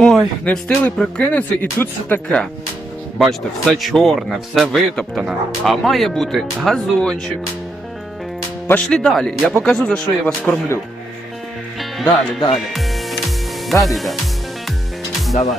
Ой, не встигли прокинутися, і тут все таке. Бачите, все чорне, все витоптане. А має бути газончик. Пошли далі, я покажу, за що я вас кормлю. Далі, далі. Далі, далі. Давай.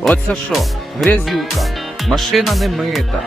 Оце що? Грязюка. Машина не мита.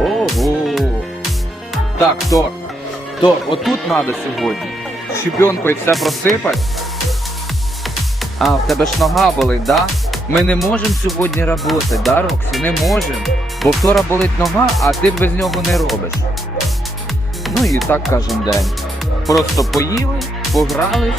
Ого. Так, Тор. Тор, отут треба сьогодні. Щебенкою все просипати. А, в тебе ж нога болить, да? Ми не можемо сьогодні працювати, да, Роксі? Не можемо. Бо в Тора болить нога, а ти без нього не робиш. Ну і так кожен день. Просто поїли, погрались.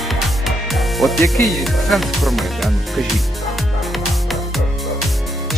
От який сенс кормити, а ну скажіть.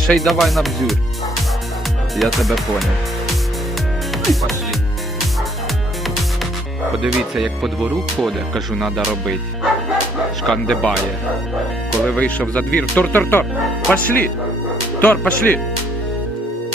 Ще й давай на бзюр. Я тебе поняв. Ну і пошли. Подивіться, як по двору ходить, кажу, треба робити. Шкандибає. Коли вийшов за двір, Тор, Тор, Тор, пошли! Тор, пошли!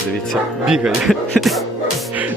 Дивіться, бігає.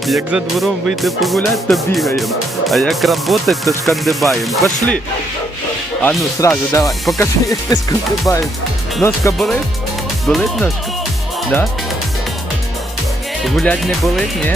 Як за двором вийти погуляти, то бігаємо. А як працювати, то шкандибаємо. Пошли! А ну, сразу давай, покажи, як ти шкандибаєш. Ножка болить? Болить ножка? Да? Гулять не болить, ні?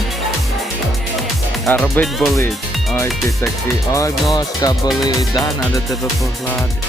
А робить болить. Ой, ти такий, ой, ножка болить, да, надо тебе погладити.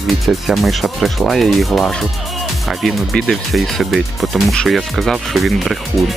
Дивіться, ця миша прийшла, я її глажу. А він обідався і сидить, тому що я сказав, що він брехун,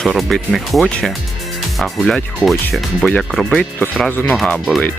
що робить не хоче, а гулять хоче. Бо як робить, то сразу нога болить.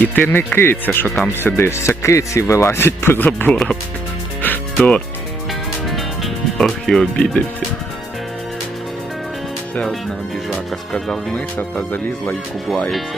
І ти не киця, що там сидиш, це киці вилазять по заборам. То. Ох і обідався. Ще одна біжака, сказав миша та залізла і кублається.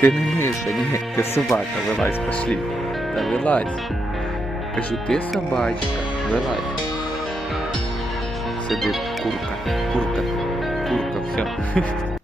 Ти не миша, ні, ти собака, вилазь, пошлі. Та вилазь. Кажу, ти собачка, вилазь. Сидить курка, курка, курка, все.